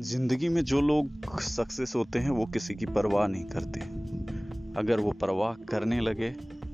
ज़िंदगी में जो लोग सक्सेस होते हैं, वो किसी की परवाह नहीं करते। अगर वो परवाह करने लगे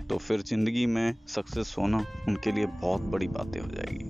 तो फिर ज़िंदगी में सक्सेस होना उनके लिए बहुत बड़ी बातें हो जाएगी।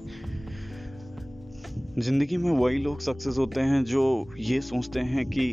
ज़िंदगी में वही लोग सक्सेस होते हैं जो ये सोचते हैं कि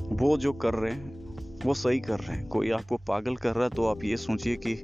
वो जो कर रहे हैं, वो सही कर रहे हैं। कोई आपको पागल कर रहा है तो आप ये सोचिए कि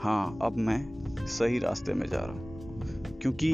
हाँ अब मैं सही रास्ते में जा रहा हूँ। क्योंकि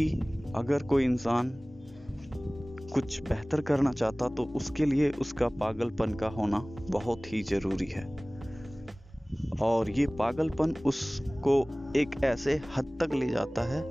अगर कोई इंसान कुछ बेहतर करना चाहता तो उसके लिए उसका पागलपन का होना बहुत ही ज़रूरी है। और ये पागलपन उसको एक ऐसे हद तक ले जाता है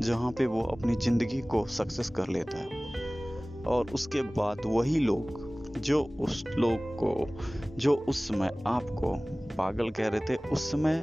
जहाँ पे वो अपनी ज़िंदगी को सक्सेस कर लेता है। और उसके बाद वही लोग जो उस लोग को, जो उस समय आपको पागल कह रहे थे, उस समय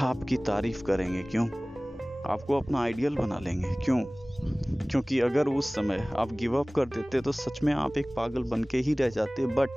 आपकी तारीफ़ करेंगे। क्यों? आपको अपना आइडियल बना लेंगे। क्यों? क्योंकि अगर उस समय आप गिव अप कर देते तो सच में आप एक पागल बन के ही रह जाते। बट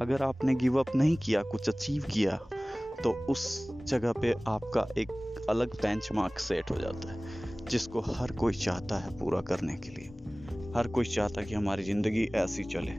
अगर आपने गिव अप नहीं किया, कुछ अचीव किया तो उस जगह पे आपका एक अलग बेंच मार्क सेट हो जाता है, जिसको हर कोई चाहता है पूरा करने के लिए। हर कोई चाहता है कि हमारी ज़िंदगी ऐसी चले।